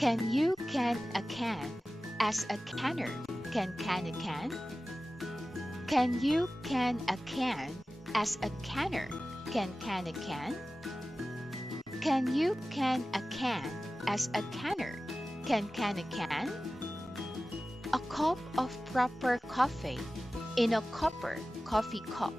Can you can a can as a canner can can a can? Can you can a can as a canner can can a can? Can you can a can as a canner can can a can? A cup of proper coffee in a copper coffee cup.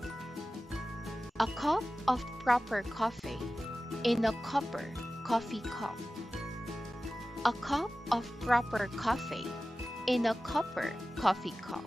A cup of proper coffee in a copper coffee cup. A cup of proper coffee in a copper coffee cup.